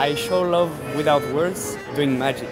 I show love without words doing magic.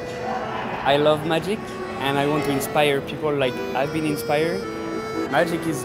I love magic and I want to inspire people like I've been inspired. Magic is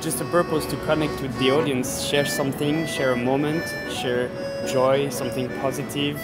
just a purpose to connect with the audience, share something, share a moment, share joy, something positive,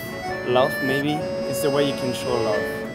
love maybe. It's the way you can show love.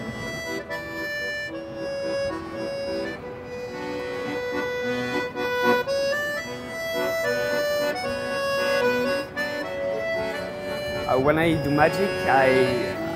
Uh, when I do magic, I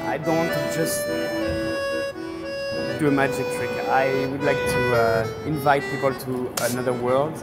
I don't want to just do a magic trick. I would like to uh, invite people to another world,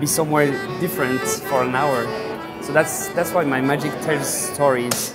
be somewhere different for an hour. So that's that's why my magic tells stories.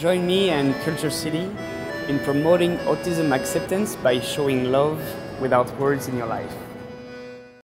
Join me and Culture City in promoting autism acceptance by showing love without words in your life.